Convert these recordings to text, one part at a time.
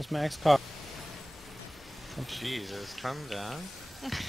Where's my X-Cock? Jesus, calm down.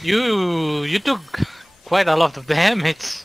You you took quite a lot of damage.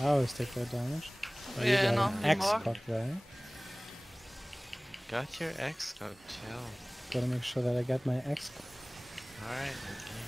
I always take that damage. Oh, you Yeah, got not an. X-Cock there. Got your ex code, chill. Gotta make sure that I get my X-Cock. Alright, okay.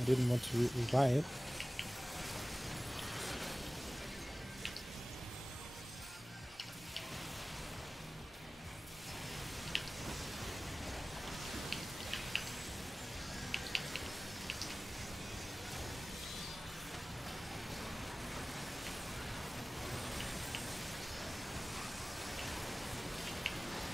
I didn't want to re- revive.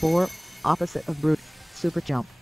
Four, opposite of brute, super jump.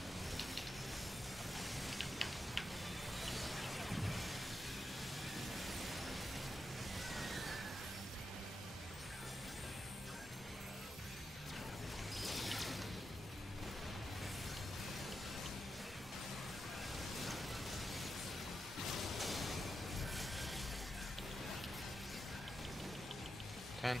Ten.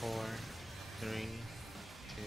Four, three, two,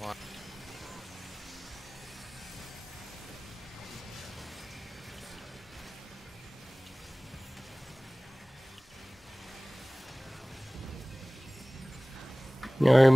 one. Iron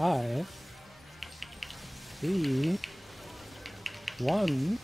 Five. Three. One.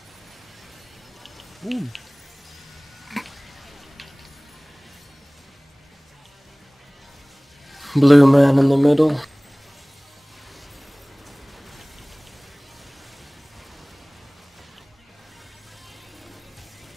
Boom. Blue man in the middle.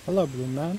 Hello, Blue Man.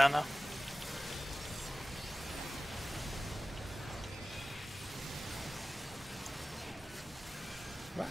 Anna. Wow.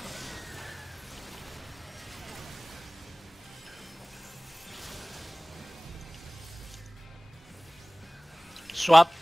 Swap.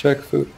Check food.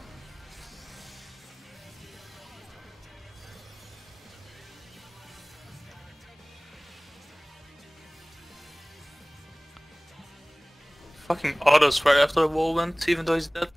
Fucking autos right after the wall went, even though he's dead.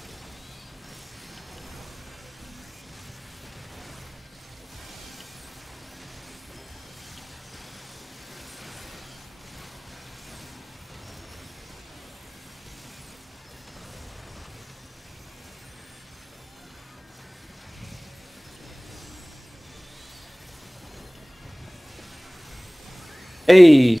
Hey!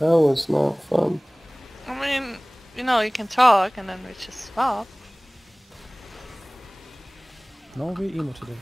That was not fun. I mean, you know, you can talk and then we just stop. No, we emo today.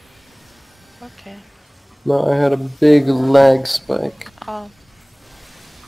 Okay. No, I had a big lag spike Oh,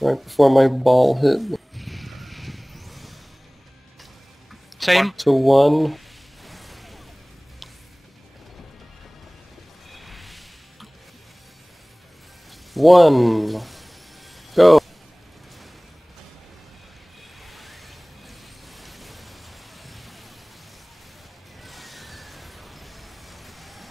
right before my ball hit me. Same. to one. One.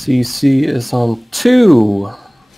CC is on two.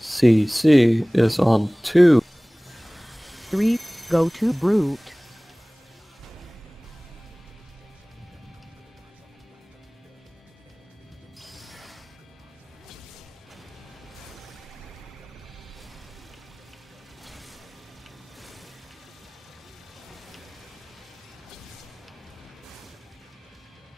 CC is on two. 3. Go to Brute.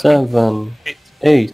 Seven. Eight.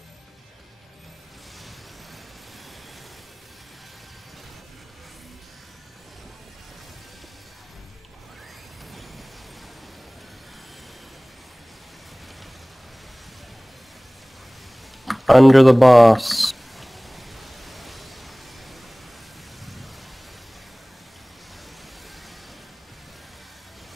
Under the boss.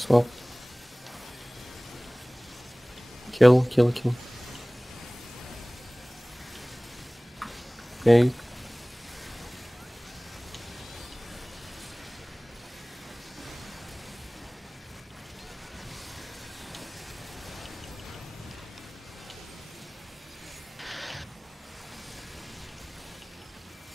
Swap. Kill, kill, kill. Okay.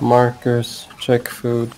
Markers, check food.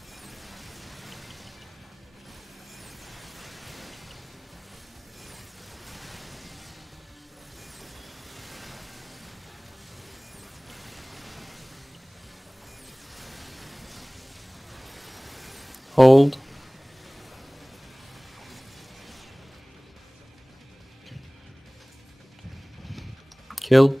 Kill.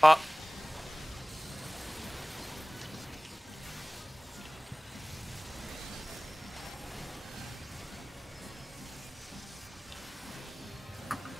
Pop.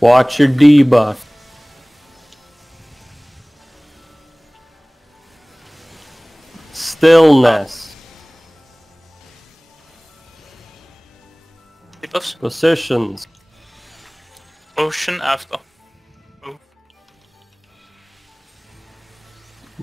Watch your debuff. Stillness. Debuffs? Positions. Ocean after.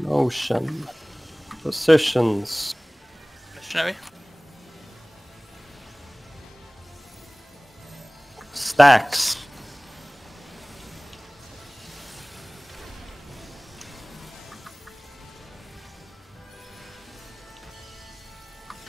Motion. Positions. Missionary. Stacks.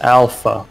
Alpha.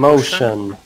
Motion.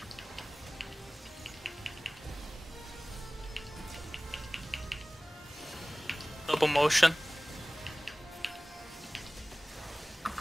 Double motion.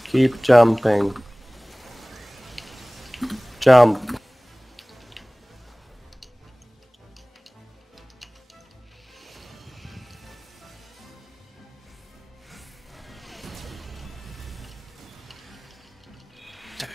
Keep jumping. Jump.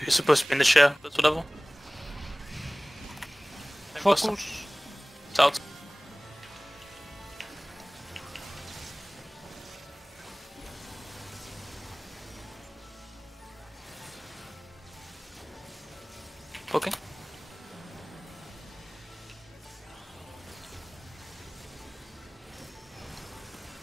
You're supposed to be in the chair, but whatever. Focus. It's out. Okay.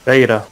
Beta.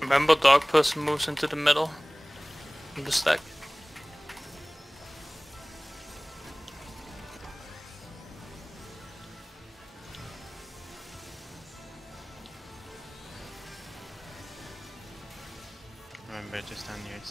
Remember, dog person moves into the middle of the stack.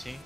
Stand.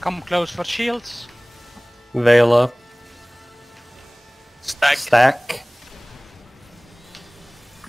Come close for shields. Veil up. Stack. Stack.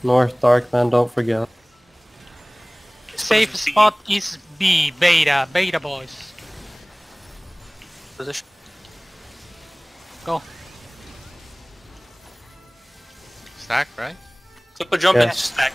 North Darkman, don't forget. Safe Position. spot is B. Beta. Beta boys. Position. Go. Stack, right? Super jump Yeah. and stack.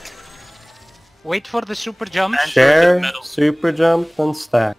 Wait for the super jump. And- Share, super jump, and stack.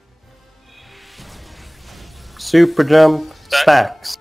Super jump, Stack. stacks.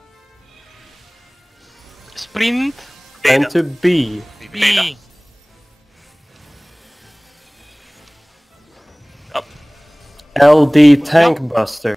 Sprint. And Beta. to B. B. Up. LD Tank Buster.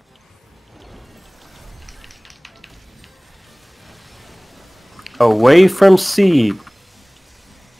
Away from C.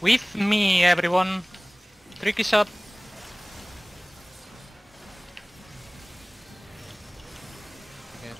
With me, everyone. Trick is up.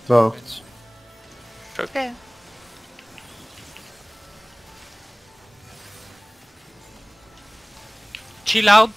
Okay. Okay. Chill out.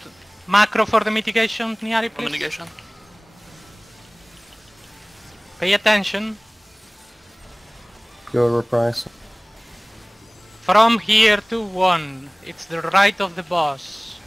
Macro for the mitigation, Niari, please. Communication. Pay attention. Your reprisal. From here to one. It's the right of the boss.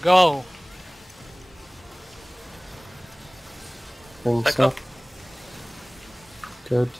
Go. Things Back up. up. Good.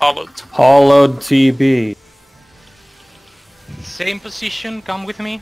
Followed. Hollowed TB. Same position, come with me.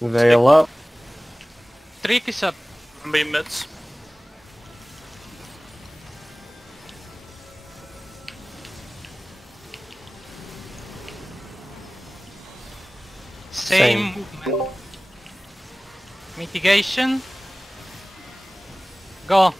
Veil up. Trick is up. Remember your mids. Same, Same. movement. Mitigation. Go.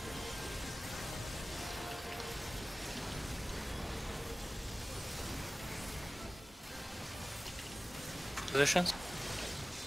Positions.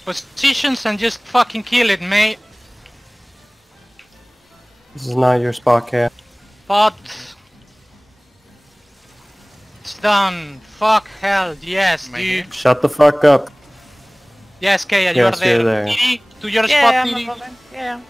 Positions and just fucking kill it, mate. This is not your spot, cat. Pot. done. Fuck hell, yes, Am dude. Shut the fuck up. Yes, Kaya, you're, there. you're there. Didi, to your Yeah, spot, I'm Didi. Yeah.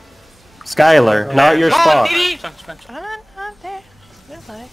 Skylar, not your Come spot. Didi! Spencer, Spencer. I'm, I'm there. Relax.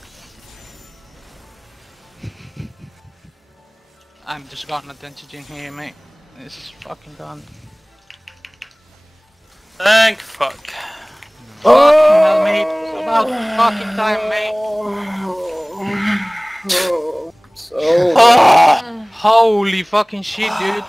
I'm just gonna attention here, mate. This is fucking done. Thank fuck. Fucking hell, mate. It's about fucking time, mate. Holy fucking shit, dude.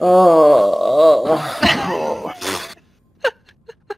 Oh.